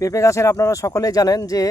পেঁপে গাছের আপনারা সকলেই জানেন যে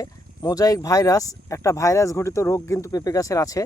মোজাইক ভাইরাস, একটা ভাইরাস ঘটিত রোগ কিন্তু পেঁপে গাছের আছে।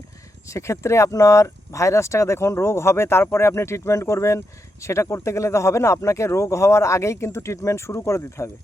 সেক্ষেত্রে আপনার ভাইরাসটা দেখুন, রোগ হবে, তারপরে আপনি ট্রিটমেন্ট করবেন। সেটা করতে গেলে তো হবে না, আপনাকে রোগ হওয়ার আগেই কিন্তু ট্রিটমেন্ট শুরু করে দিতে হবে।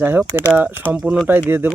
যাই হোক, এটা সম্পূর্ণটাই দিয়ে দেব।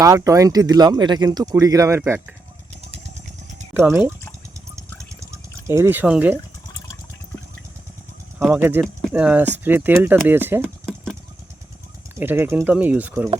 চার টোয়েন্টি দিলাম, এটা কিন্তু কুড়ি গ্রামের প্যাক তো আমি এরই সঙ্গে আমাকে যে স্প্রে তেলটা দিয়েছে, এটাকে কিন্তু আমি ইউজ করব।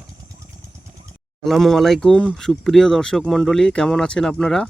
আসসালামু আলাইকুম, সুপ্রিয় দর্শক মণ্ডলী, কেমন আছেন আপনারা?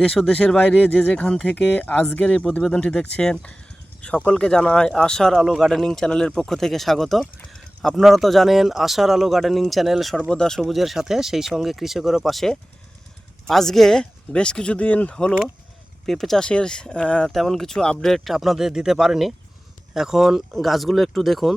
দেশ ও দেশের বাইরে যে যেখান থেকে আজকের এই প্রতিবেদনটি দেখছেন, সকলকে জানায় আশার আলো গার্ডেনিং চ্যানেলের পক্ষ থেকে স্বাগত। আপনারা তো জানেন, আশার আলো গার্ডেনিং চ্যানেল সর্বদা সবুজের সাথে, সেই সঙ্গে কৃষকেরও পাশে। আজকে বেশ কিছুদিন হলো পেঁপে চাষের তেমন কিছু আপডেট আপনাদের দিতে পারেনি। এখন গাছগুলো একটু দেখুন।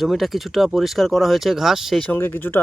জমিটা কিছুটা পরিষ্কার করা হয়েছে ঘাস, সেই সঙ্গে কিছুটা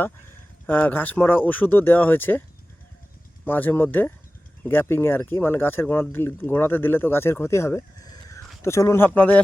ঘাস মরা ওষুধও দেওয়া হয়েছে মাঝে মধ্যে গ্যাপিংয়ে আর কি। মানে গাছের গোড়া গোড়াতে দিলে তো গাছের ক্ষতি হবে। তো চলুন আপনাদের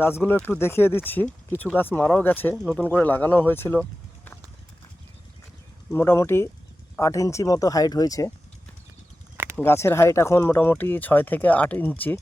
গাছগুলো একটু দেখিয়ে দিচ্ছি। কিছু গাছ মারাও গেছে, নতুন করে লাগানো হয়েছিল। মোটামুটি আট ইঞ্চি মতো হাইট হয়েছে। গাছের হাইট এখন মোটামুটি ছয় থেকে আট ইঞ্চি।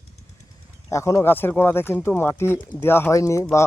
এখনও গাছের গোড়াতে কিন্তু মাটি দেওয়া হয়নি বা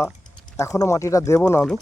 এখনও মাটিটা দেবো না আমি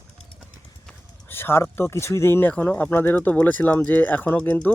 সার তো কিছুই দিইনি এখনও আপনাদেরও তো বলেছিলাম যে এখনও কিন্তু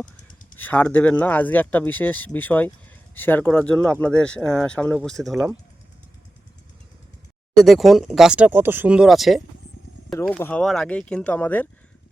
সার দেবেন না। আজকে একটা বিশেষ বিষয় শেয়ার করার জন্য আপনাদের সামনে উপস্থিত হলাম। দেখুন, গাছটা কত সুন্দর আছে। রোগ হওয়ার আগেই কিন্তু আমাদের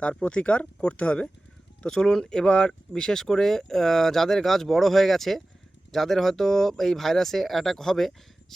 তার প্রতিকার করতে হবে। তো চলুন এবার বিশেষ করে যাদের গাছ বড় হয়ে গেছে, যাদের হয়তো এই ভাইরাসে অ্যাটাক হবে,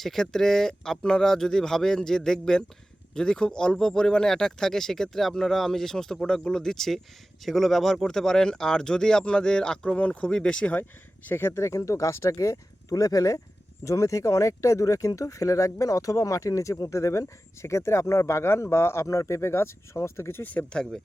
সেক্ষেত্রে আপনারা যদি ভাবেন যে দেখবেন, যদি খুব অল্প পরিমাণে অ্যাটাক থাকে, সেক্ষেত্রে আপনারা আমি যে সমস্ত প্রোডাক্টগুলো দিচ্ছি, সেগুলো ব্যবহার করতে পারেন। আর যদি আপনাদের আক্রমণ খুবই বেশি হয়, সেক্ষেত্রে কিন্তু গাছটাকে তুলে ফেলে, জমি থেকে অনেকটাই দূরে কিন্তু ফেলে রাখবেন অথবা মাটির নিচে পুঁতে দেবেন। সেক্ষেত্রে আপনার বাগান বা আপনার পেঁপে গাছ সমস্ত কিছুই সেফ থাকবে।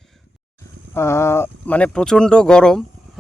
মানে প্রচণ্ড গরম।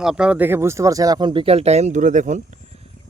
আপনারা দেখে বুঝতে পারছেন এখন বিকেল টাইম দূরে দেখুন।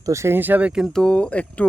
তো সেই হিসাবে কিন্তু একটু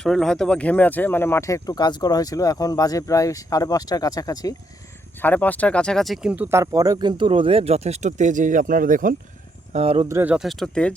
শরীর হয়তো বা ঘেমে আছে মানে মাঠে একটু কাজ করা হয়েছিল। এখন বাজে প্রায় সাড়ে পাঁচটার কাছাকাছি। সাড়ে পাঁচটার কাছাকাছি কিন্তু তারপরেও কিন্তু রোদের যথেষ্ট তেজ, এই আপনারা দেখুন রৌদ্রের যথেষ্ট তেজ।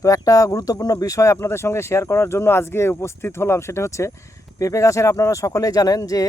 তো একটা গুরুত্বপূর্ণ বিষয় আপনাদের সঙ্গে শেয়ার করার জন্য আজকে উপস্থিত হলাম, সেটা হচ্ছে, পেঁপে গাছের আপনারা সকলেই জানেন যে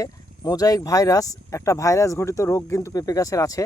মোজাইক ভাইরাস, একটা ভাইরাস ঘটিত রোগ কিন্তু পেঁপে গাছের আছে।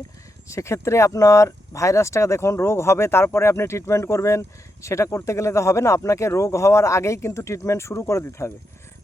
সেক্ষেত্রে আপনার ভাইরাসটা দেখুন, রোগ হবে, তারপরে আপনি ট্রিটমেন্ট করবেন। সেটা করতে গেলে তো হবে না, আপনাকে রোগ হওয়ার আগেই কিন্তু ট্রিটমেন্ট শুরু করে দিতে হবে।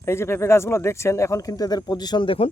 এই যে পেঁপে গাছগুলো দেখছেন, এখন কিন্তু এদের পজিশন দেখুন,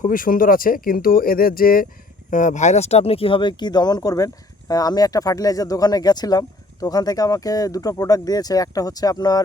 খুবই সুন্দর আছে। কিন্তু এদের যে ভাইরাসটা আপনি কীভাবে কি দমন করবেন আমি একটা ফার্টিলাইজার দোকানে গেছিলাম, তো ওখান থেকে আমাকে দুটো প্রোডাক্ট দিয়েছে। একটা হচ্ছে আপনার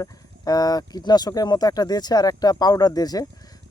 কীটনাশকের মতো একটা দিয়েছে, আর একটা পাউডার দিয়েছে।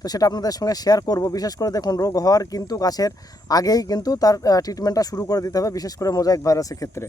তো সেটা আপনাদের সঙ্গে শেয়ার করব। বিশেষ করে দেখুন, রোগ হওয়ার কিন্তু গাছের আগেই কিন্তু তার ট্রিটমেন্টটা শুরু করে দিতে হবে, বিশেষ করে মোজাইক ভাইরাসের ক্ষেত্রে।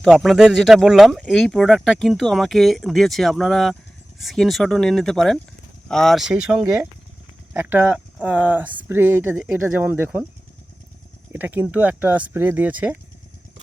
তো আপনাদের যেটা বললাম, এই প্রোডাক্টটা কিন্তু আমাকে দিয়েছে, আপনারা স্ক্রিনশটও নিয়ে নিতে পারেন। আর সেই সঙ্গে একটা স্প্রে এটা এটা যেমন দেখুন, এটা কিন্তু একটা স্প্রে দিয়েছে।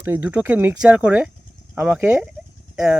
তো এই দুটোকে মিক্সচার করে আমাকে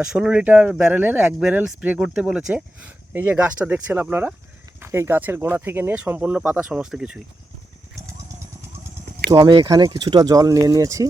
ষোলো লিটার ব্যারেলের এক ব্যারেল স্প্রে করতে বলেছে। এই যে গাছটা দেখছেন আপনারা? এই গাছের গোড়া থেকে নিয়ে সম্পূর্ণ পাতা সমস্ত কিছুই। তো আমি এখানে কিছুটা জল নিয়ে নিয়েছি।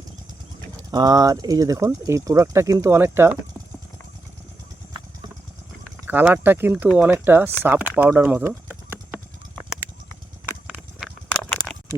আর এই যে দেখুন, এই প্রোডাক্টটা কিন্তু অনেকটা কালারটা কিন্তু অনেকটা সাপ পাউডার মতো।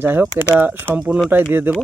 যাই হোক, এটা সম্পূর্ণটাই দিয়ে দেব।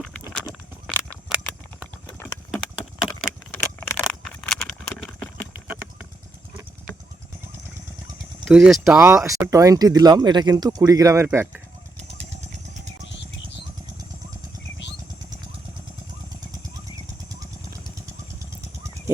তুই যে স্টার টোয়েন্টি দিলাম, এটা কিন্তু কুড়ি গ্রামের প্যাক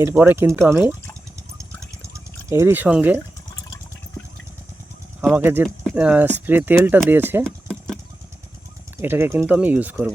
এরপরে কিন্তু আমি এরই সঙ্গে আমাকে যে স্প্রে তেলটা দিয়েছে, এটাকে কিন্তু আমি ইউজ করব।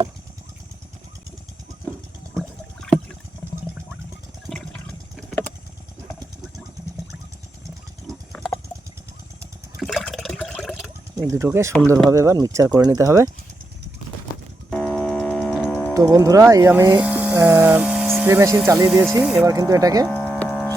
এই দুটোকে সুন্দরভাবে এবার মিক্সচার করে নিতে হবে। তো বন্ধুরা, এই আমি স্প্রে মেশিন চালিয়ে দিয়েছি। এবার কিন্তু এটাকে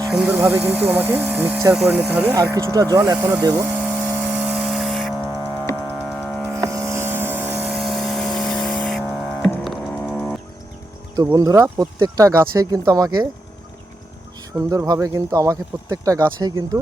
সুন্দরভাবে কিন্তু আমাকে মিক্সচার করে নিতে হবে। আর কিছুটা জল এখনও দেব। তো বন্ধুরা, প্রত্যেকটা গাছেই কিন্তু আমাকে সুন্দরভাবে কিন্তু, আমাকে প্রত্যেকটা গাছেই কিন্তু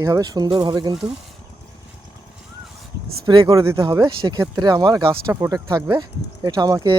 এইভাবে সুন্দরভাবে কিন্তু স্প্রে করে দিতে হবে, সেক্ষেত্রে আমার গাছটা প্রোটেক্ট থাকবে। এটা আমাকে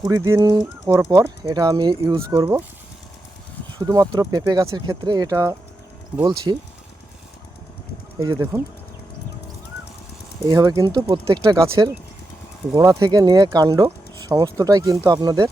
কুড়ি দিন পর পর এটা আমি ইউজ করব। শুধুমাত্র পেঁপে গাছের ক্ষেত্রে এটা বলছি। এই যে দেখুন, এইভাবে কিন্তু প্রত্যেকটা গাছের গোড়া থেকে নিয়ে কাণ্ড, সমস্তটাই কিন্তু আপনাদের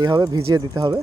এইভাবে ভিজিয়ে দিতে হবে।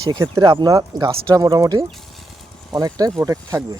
সেক্ষেত্রে আপনার গাছটা মোটামুটি অনেকটাই প্রোটেক্ট থাকবে।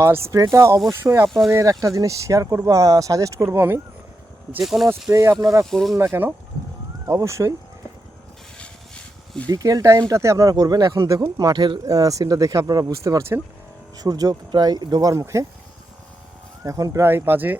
আর স্প্রেটা অবশ্যই আপনাদের একটা জিনিস শেয়ার করব সাজেস্ট করব আমি। যে কোনো স্প্রে আপনারা করুন না কেন, অবশ্যই। বিকেল টাইমটাতে আপনারা করবেন। এখন দেখুন, মাঠের সিনটা দেখে আপনারা বুঝতে পারছেন। সূর্য প্রায় ডোবার মুখে। এখন প্রায় বাজে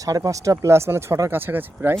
সাড়ে পাঁচটা প্লাস মানে ছটার কাছাকাছি প্রায়।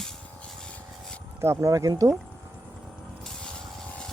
তো আপনারা কিন্তু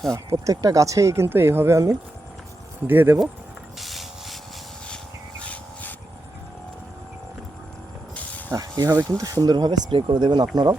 হ্যাঁ প্রত্যেকটা গাছেই কিন্তু এইভাবে আমি দিয়ে দেব। হ্যাঁ এইভাবে কিন্তু সুন্দরভাবে স্প্রে করে দেবেন আপনারাও।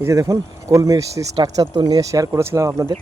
এই যে দেখুন, কলমির স্ট্রাকচার তো নিয়ে শেয়ার করেছিলাম আপনাদের।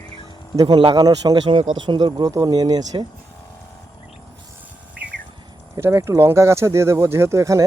দেখুন, লাগানোর সঙ্গে সঙ্গে কত সুন্দর গ্রোথও নিয়ে নিয়েছে। এটা আমি একটু লঙ্কা গাছেও দিয়ে দেবো, যেহেতু এখানে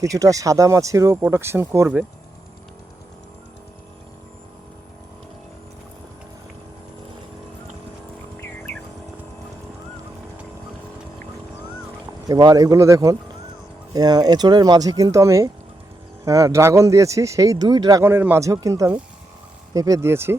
কিছুটা সাদা মাছিরও প্রোটেকশন করবে। এবার এগুলো দেখুন। এঁচড়ের মাঝে কিন্তু আমি ড্রাগন দিয়েছি। সেই দুই ড্রাগনের মাঝেও কিন্তু আমি পেঁপে দিয়েছি।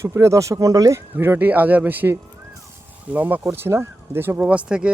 সুপ্রিয় দর্শক মণ্ডলী, ভিডিওটি আজ আর বেশি লম্বা করছি না। দেশ ও প্রবাস থেকে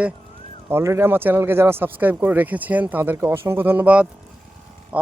অলরেডি আমার চ্যানেলকে যারা সাবস্ক্রাইব করে রেখেছেন, তাদেরকে অসংখ্য ধন্যবাদ।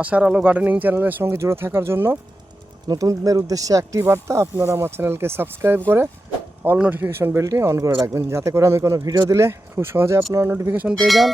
আশার আলো গার্ডেনিং চ্যানেলের সঙ্গে জুড়ে থাকার জন্য নতুনদের উদ্দেশ্যে একটি বার্তা, আপনারা আমার চ্যানেলকে সাবস্ক্রাইব করে অল নোটিফিকেশন বেলটি অন করে রাখবেন। যাতে করে আমি কোনো ভিডিও দিলে খুব সহজে আপনারা নোটিফিকেশন পেয়ে যান।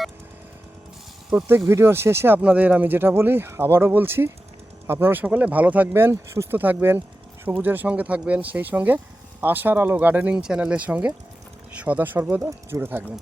প্রত্যেক ভিডিওর শেষে আপনাদের আমি যেটা বলি, আবারও বলছি, আপনারা সকলে ভালো থাকবেন, সুস্থ থাকবেন, সবুজের সঙ্গে থাকবেন, সেই সঙ্গে আশার আলো গার্ডেনিং চ্যানেলের সঙ্গে সদা সর্বদা জুড়ে থাকবেন।